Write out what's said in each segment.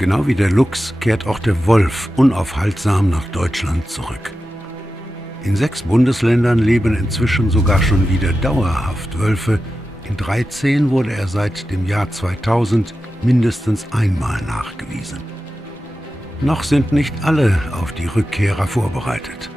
Genau wie der Luchs kehrt auch der Wolf unaufhaltsam nach Deutschland zurück. In sechs Bundesländern leben inzwischen sogar schon wieder dauerhaft Wölfe. In 13 wurde er seit dem Jahr 2000 mindestens einmal nachgewiesen. Noch sind nicht alle auf die Rückkehrer vorbereitet.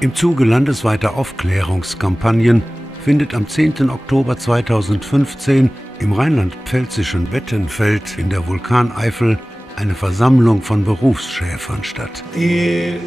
Im Zuge landesweiter Aufklärungskampagnen findet am 10. Oktober 2015 im rheinland-pfälzischen Wettenfeld in der Vulkaneifel eine Versammlung von Berufsschäfern statt. Die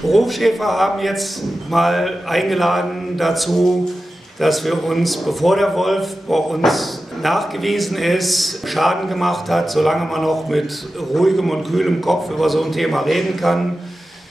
Berufsschäfer haben jetzt mal eingeladen dazu, dass wir uns, bevor der Wolf bei uns nachgewiesen ist, Schaden gemacht hat, solange man noch mit ruhigem und kühlem Kopf über so ein Thema reden kann.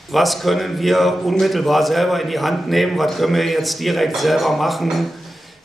Was können wir unmittelbar selber in die Hand nehmen? Was können wir jetzt direkt selber machen,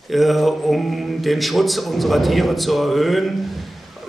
um den Schutz unserer Tiere zu erhöhen?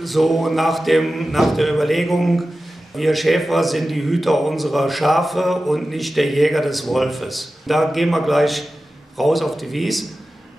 So nach, dem, nach der Überlegung, wir Schäfer sind die Hüter unserer Schafe und nicht der Jäger des Wolfes. Da gehen wir gleich raus auf die Wies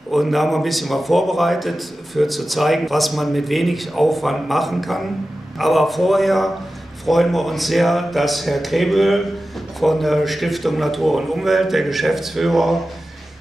und da haben wir ein bisschen was vorbereitet, für zu zeigen, was man mit wenig Aufwand machen kann. Aber vorher freuen wir uns sehr, dass Herr Krebel von der Stiftung Natur und Umwelt, der Geschäftsführer,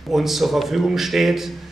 uns zur Verfügung steht, äh,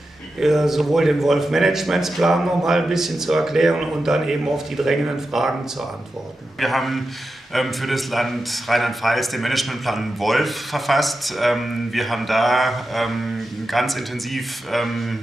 sowohl den Wolf-Managementsplan noch mal ein bisschen zu erklären und dann eben auf die drängenden Fragen zu antworten. Wir haben ähm, für das Land Rheinland-Pfalz den Managementplan Wolf verfasst. Ähm, wir haben da ähm, ganz intensiv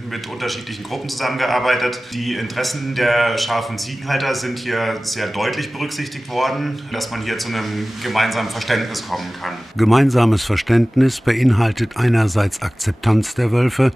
mit unterschiedlichen Gruppen zusammengearbeitet. Die Interessen der Schaf- und Ziegenhalter sind hier sehr deutlich berücksichtigt worden, dass man hier zu einem gemeinsamen Verständnis kommen kann. Gemeinsames Verständnis beinhaltet einerseits Akzeptanz der Wölfe,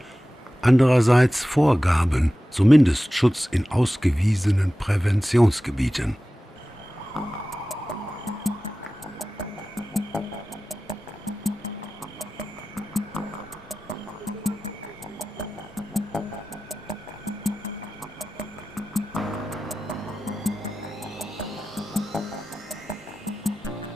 andererseits Vorgaben, zumindest Schutz in ausgewiesenen Präventionsgebieten.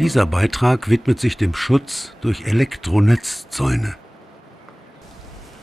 Dieser Beitrag widmet sich dem Schutz durch Elektronetzzäune.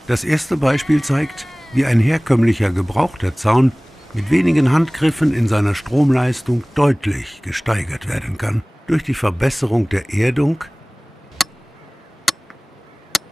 Das erste Beispiel zeigt, wie ein herkömmlicher gebrauchter Zaun mit wenigen Handgriffen in seiner Stromleistung deutlich gesteigert werden kann durch die Verbesserung der Erdung,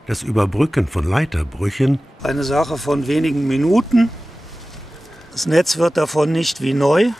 das Überbrücken von Leiterbrüchen. Eine Sache von wenigen Minuten. Das Netz wird davon nicht wie neu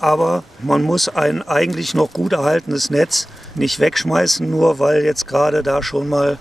aber man muss ein eigentlich noch gut erhaltenes Netz nicht wegschmeißen, nur weil jetzt gerade da schon mal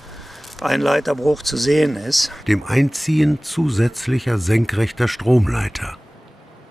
ein Leiterbruch zu sehen ist. Dem Einziehen zusätzlicher senkrechter Stromleiter.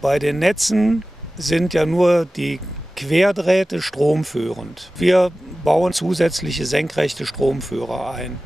Bei den Netzen sind ja nur die Querdrähte stromführend. Wir bauen zusätzliche senkrechte Stromführer ein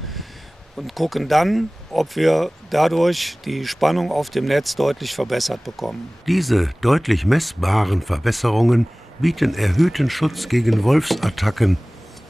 und gucken dann, ob wir dadurch die Spannung auf dem Netz deutlich verbessert bekommen. Diese deutlich messbaren Verbesserungen bieten erhöhten Schutz gegen Wolfsattacken,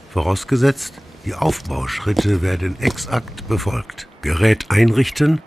vorausgesetzt, die Aufbauschritte werden exakt befolgt. Gerät einrichten,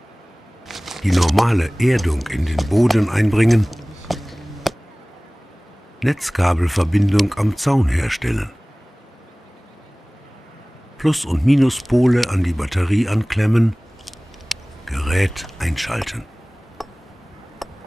die normale Erdung in den Boden einbringen, Netzkabelverbindung am Zaun herstellen. Plus- und Minuspole an die Batterie anklemmen, Gerät einschalten.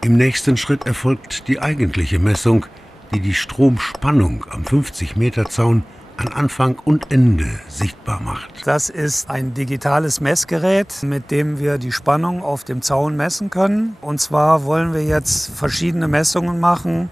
Im nächsten Schritt erfolgt die eigentliche Messung, die die Stromspannung am 50-Meter-Zaun an Anfang und Ende sichtbar macht. Das ist ein digitales Messgerät, mit dem wir die Spannung auf dem Zaun messen können. Und zwar wollen wir jetzt verschiedene Messungen machen.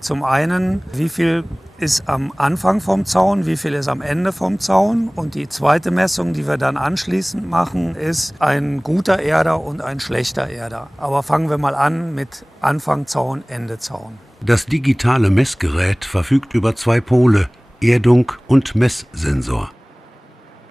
Zum einen, wie viel ist am Anfang vom Zaun, wie viel ist am Ende vom Zaun. Und die zweite Messung, die wir dann anschließend machen, ist ein guter Erder und ein schlechter Erder. Aber fangen wir mal an mit Anfang Zaun, Ende Zaun. Das digitale Messgerät verfügt über zwei Pole, Erdung und Messsensor.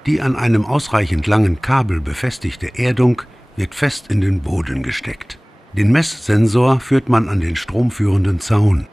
Die an einem ausreichend langen Kabel befestigte Erdung wird fest in den Boden gesteckt. Den Messsensor führt man an den stromführenden Zaun.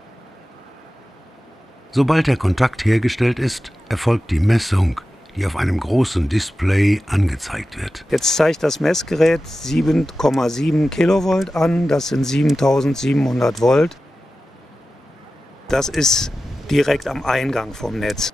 Sobald der Kontakt hergestellt ist, erfolgt die Messung, die auf einem großen Display angezeigt wird. Jetzt zeigt das Messgerät 7,7 Kilovolt an, das sind 7700 Volt. Das ist direkt am Eingang vom Netz.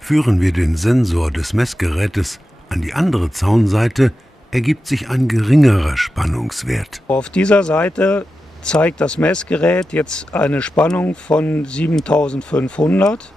Führen wir den Sensor des Messgerätes an die andere Zaunseite, ergibt sich ein geringerer Spannungswert. Auf dieser Seite zeigt das Messgerät jetzt eine Spannung von 7500.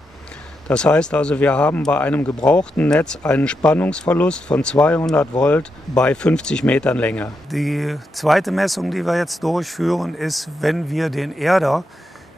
Das heißt also, wir haben bei einem gebrauchten Netz einen Spannungsverlust von 200 Volt bei 50 Metern Länge. Die zweite Messung, die wir jetzt durchführen, ist, wenn wir den Erder,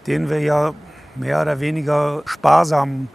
den wir ja mehr oder weniger sparsam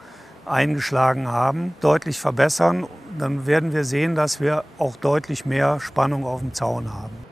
eingeschlagen haben, deutlich verbessern, dann werden wir sehen, dass wir auch deutlich mehr Spannung auf dem Zaun haben.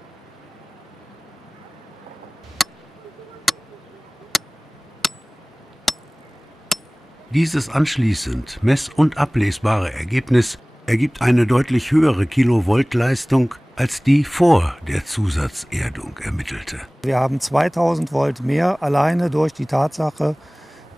Dieses anschließend mess- und ablesbare Ergebnis ergibt eine deutlich höhere Kilovoltleistung als die vor der Zusatzerdung ermittelte. Wir haben 2000 Volt mehr alleine durch die Tatsache,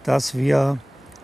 dass wir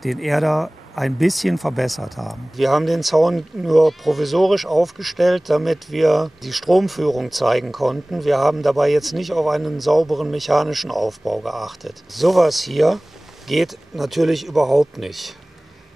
den Erder ein bisschen verbessert haben. Wir haben den Zaun nur provisorisch aufgestellt, damit wir die Stromführung zeigen konnten. Wir haben dabei jetzt nicht auf einen sauberen mechanischen Aufbau geachtet. Sowas hier geht natürlich überhaupt nicht.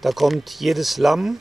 Da kommt jedes Lamm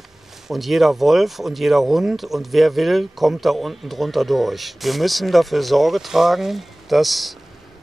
und jeder Wolf und jeder Hund und wer will, kommt da unten drunter durch. Wir müssen dafür Sorge tragen, dass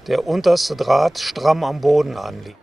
der unterste Draht stramm am Boden anliegt.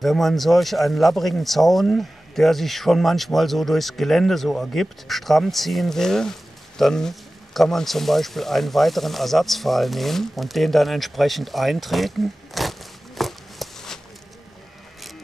Wenn man solch einen labbrigen Zaun, der sich schon manchmal so durchs Gelände so ergibt, stramm ziehen will, dann kann man zum Beispiel einen weiteren Ersatzpfahl nehmen und den dann entsprechend eintreten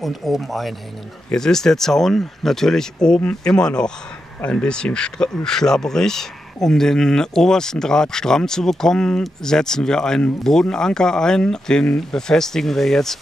und oben einhängen. Jetzt ist der Zaun natürlich oben immer noch ein bisschen schlabberig. Um den obersten Draht stramm zu bekommen, setzen wir einen Bodenanker ein. Den befestigen wir jetzt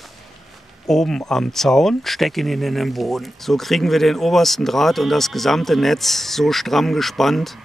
oben am Zaun, stecken ihn in den Boden. So kriegen wir den obersten Draht und das gesamte Netz so stramm gespannt,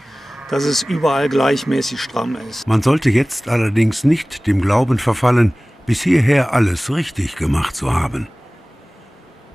dass es überall gleichmäßig stramm ist. Man sollte jetzt allerdings nicht dem Glauben verfallen, bis hierher alles richtig gemacht zu haben.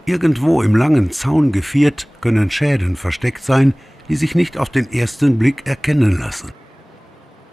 Irgendwo im langen Zaun geviert können Schäden versteckt sein, die sich nicht auf den ersten Blick erkennen lassen.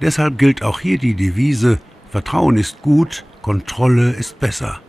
Deshalb gilt auch hier die Devise Vertrauen ist gut, Kontrolle ist besser.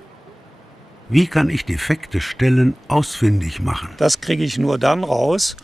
Wie kann ich defekte Stellen ausfindig machen? Das kriege ich nur dann raus,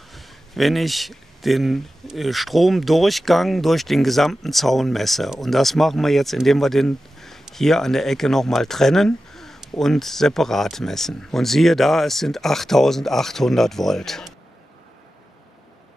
wenn ich den äh, Stromdurchgang durch den gesamten Zaun messe. Und das machen wir jetzt, indem wir den hier an der Ecke nochmal trennen und separat messen. Und siehe da, es sind 8800 Volt.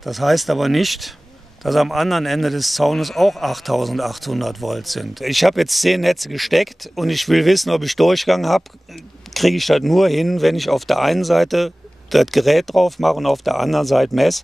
Das heißt aber nicht, dass am anderen Ende des Zaunes auch 8800 Volt sind. Ich habe jetzt 10 Netze gesteckt und ich will wissen, ob ich Durchgang habe. Kriege ich das nur hin, wenn ich auf der einen Seite das Gerät drauf mache und auf der anderen Seite messe.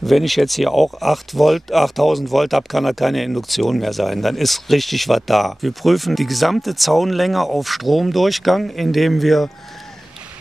Wenn ich jetzt hier auch 8 Volt, 8000 Volt habe, kann das keine Induktion mehr sein. Dann ist richtig was da. Wir prüfen die gesamte Zaunlänge auf Stromdurchgang, indem wir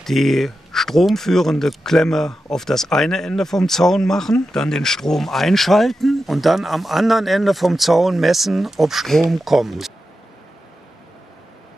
die stromführende Klemme auf das eine Ende vom Zaun machen, dann den Strom einschalten und dann am anderen Ende vom Zaun messen, ob Strom kommt.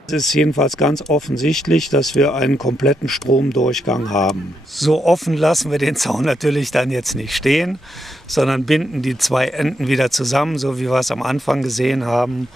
Es ist jedenfalls ganz offensichtlich, dass wir einen kompletten Stromdurchgang haben. So offen lassen wir den Zaun natürlich dann jetzt nicht stehen, sondern binden die zwei Enden wieder zusammen, so wie wir es am Anfang gesehen haben,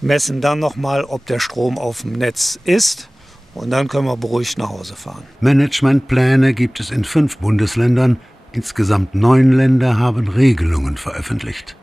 messen dann nochmal, ob der Strom auf dem Netz ist und dann können wir beruhigt nach Hause fahren. Managementpläne gibt es in fünf Bundesländern. Insgesamt neun Länder haben Regelungen veröffentlicht.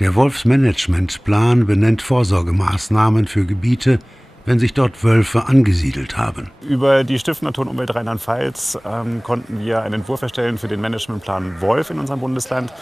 Der Wolfsmanagementplan benennt Vorsorgemaßnahmen für Gebiete, wenn sich dort Wölfe angesiedelt haben. Über die Stiftung Natur und Umwelt Rheinland-Pfalz ähm, konnten wir einen Entwurf erstellen für den Managementplan Wolf in unserem Bundesland.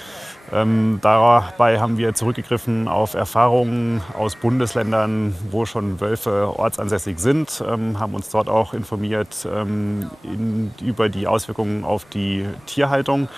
Ähm, dabei haben wir zurückgegriffen auf Erfahrungen aus Bundesländern, wo schon Wölfe ortsansässig sind, ähm, haben uns dort auch informiert ähm, in, über die Auswirkungen auf die Tierhaltung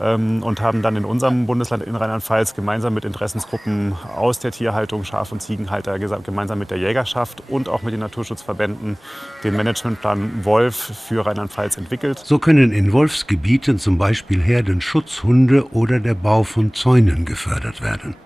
und haben dann in unserem Bundesland in Rheinland-Pfalz gemeinsam mit Interessensgruppen aus der Tierhaltung, Schaf- und Ziegenhalter, gemeinsam mit der Jägerschaft und auch mit den Naturschutzverbänden den Managementplan Wolf für Rheinland-Pfalz entwickelt. So können in Wolfsgebieten zum Beispiel Herdenschutzhunde oder der Bau von Zäunen gefördert werden.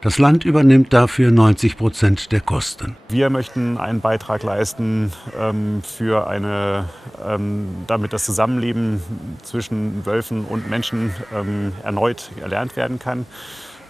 Das Land übernimmt dafür 90 Prozent der Kosten. Wir möchten einen Beitrag leisten ähm, für eine, ähm, damit das Zusammenleben zwischen Wölfen und Menschen ähm, erneut erlernt werden kann.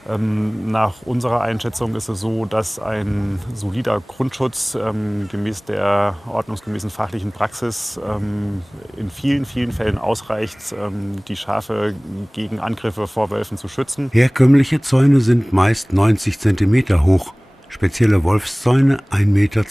Ähm, nach unserer Einschätzung ist es so, dass ein solider Grundschutz ähm, gemäß der ordnungsgemäßen fachlichen Praxis ähm, in vielen, vielen Fällen ausreicht, ähm, die Schafe gegen Angriffe vor Wölfen zu schützen. Herkömmliche Zäune sind meist 90 cm hoch, spezielle Wolfszäune 1,20 Meter.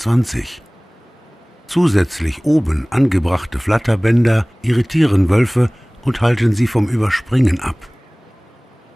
Zusätzlich oben angebrachte Flatterbänder irritieren Wölfe und halten sie vom Überspringen ab.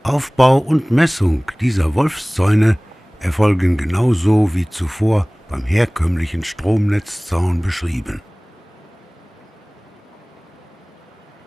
Aufbau und Messung dieser Wolfszäune erfolgen genauso wie zuvor beim herkömmlichen Stromnetzzaun beschrieben.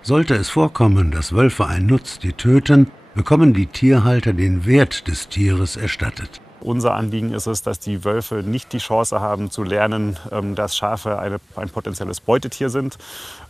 Sollte es vorkommen, dass Wölfe ein Nutztier töten, bekommen die Tierhalter den Wert des Tieres erstattet. Unser Anliegen ist es, dass die Wölfe nicht die Chance haben zu lernen, ähm, dass Schafe eine, ein potenzielles Beutetier sind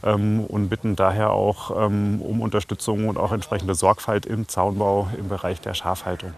ähm, und bitten daher auch ähm, um Unterstützung und auch entsprechende Sorgfalt im Zaunbau im Bereich der Schafhaltung.